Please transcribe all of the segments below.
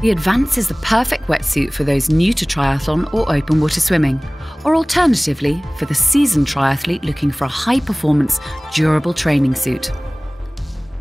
The Advance is the perfect wetsuit for those new to triathlon or open water swimming, or alternatively, for the seasoned triathlete looking for a high performance, durable training suit.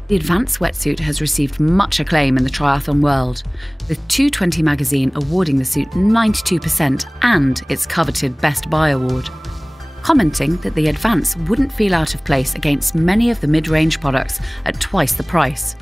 The Advance wetsuit has received much acclaim in the triathlon world, with 220 magazine awarding the suit 92% and its coveted Best Buy award, commenting that the Advance wouldn't feel out of place against many of the mid range products at twice the price.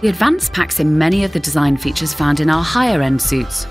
The Advance packs in many of the design features found in our higher end suits,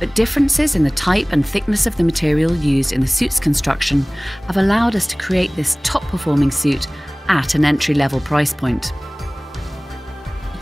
but differences in the type and thickness of the material used in the suit's construction have allowed us to create this top performing suit at an entry level price point.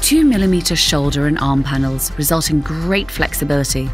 2mm shoulder and arm panels result in great flexibility,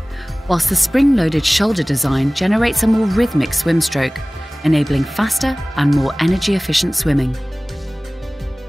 whilst the spring loaded shoulder design generates a more rhythmic swim stroke, enabling faster and more energy efficient swimming.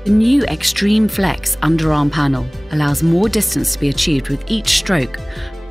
The new Extreme Flex underarm panel allows more distance to be achieved with each stroke,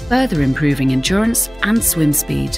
further improving endurance and swim speed.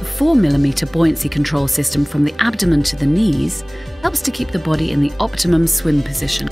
The 4mm buoyancy control system from the abdomen to the knees helps to keep the body in the optimum swim position.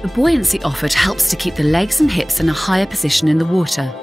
The buoyancy offered helps to keep the legs and hips in a higher position in the water,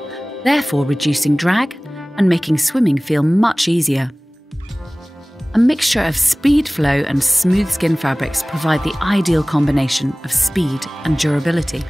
therefore reducing drag and making swimming feel much easier. A mixture of speed flow and smooth skin fabrics provide the ideal combination of speed and durability.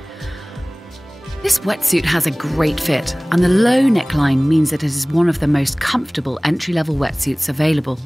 This wetsuit has a great fit, and the low neckline means that it is one of the most comfortable entry level wetsuits available.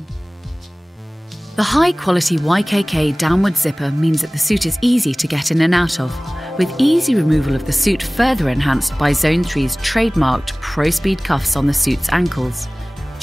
The high quality YKK downward zipper means that the suit is easy to get in and out of, with easy removal of the suit further enhanced by Zone 3's trademarked Pro Speed cuffs on the suit's ankles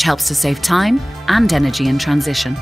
which helps to save time and energy in transition.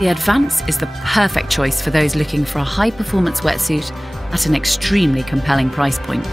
The Advance is the perfect choice for those looking for a high performance wetsuit at an extremely compelling price point.